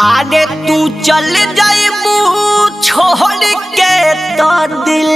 आगे तू चल जाइबू छोड़ के तो दिल।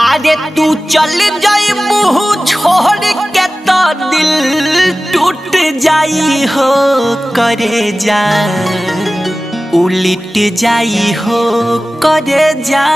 आगे तू चल जाइबू छोड़ के तो दिल। टूट जाई हो करे जा उलिट जाई हो करे जा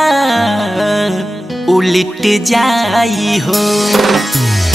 उलिट जाई हो।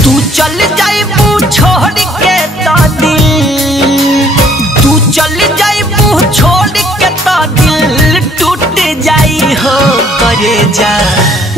तू चल जाइबू छोड़ के तो दिल। जाई हो, करे जा।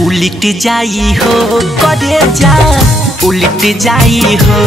उलिट जाई हो, करे जा। उलिट जाई हो।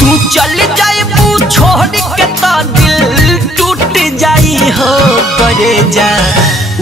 तू चल जाइबू छोड़ के तो दिल टूट जाई हो, करे जा।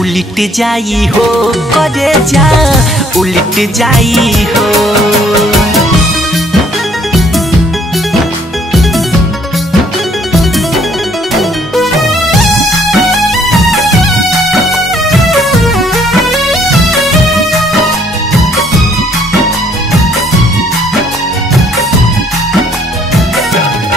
उलिट जाई हो, करे जा। उलिट जाई हो।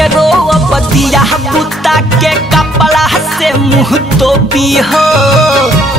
के रोब दिया बुता के कपड़ा से मुँह तो पी हो।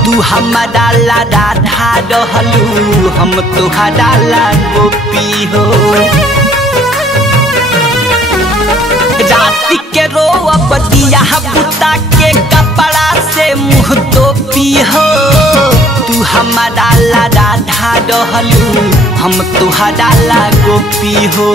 तू हमारा लादा धा रहलू हम तुहरा ला गोपी हो। रात के रोब दिया राधा रहलू हम तुहरा ला गोपी हो।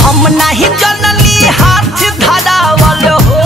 हम नहीं जननी हाथ धरावल हो।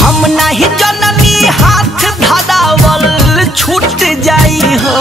हम नहीं जननी हाथ धरावल। छूट जाई हो,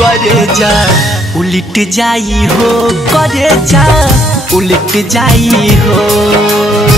करे जा। उलट जाई हो, करे जा। उलट जाई हो।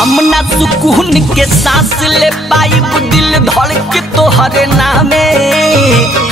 हम ना सुकून के सांस ले पाइब दिल धड़ के तोहरे नामे।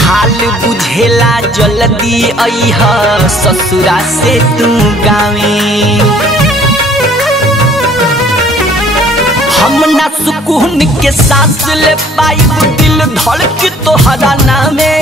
हाल बुझेला जल्दी अइह ससुरा से तू गावे। हम ना सुकून के सांस ले पाइब दिल धड़ के तोहरा नामे।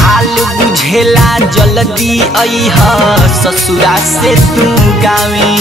हाल बुझेला जल्दी अइह ससुरा से तू गावे।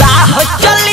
राह चली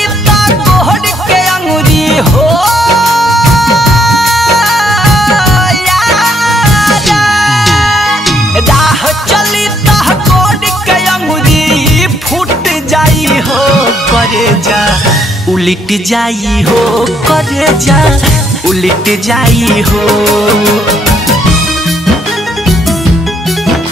जा उलट जाई हो करे जा उलट जाई हो।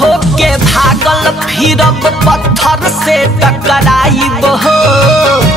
पागल हो भागल फिरब पत्थर से टकराइब हो।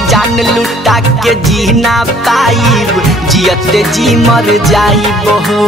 जान लुटा के जी ना पाइब, जियत जी मर जाइब हो।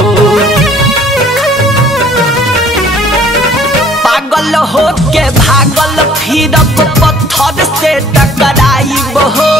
पागल हो के भागल फिरब पत्थर से टकराइब हो।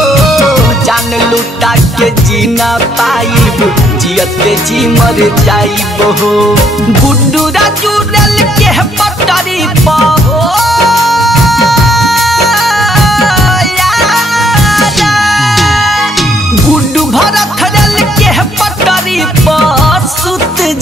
जान लुटा के जीना पाइब, जियत जी मर जाइब हो। गुड्डू राजू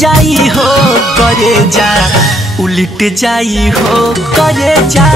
जाई हो करे जा उलट जाई हो करे जा।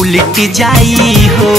उलट जाई हो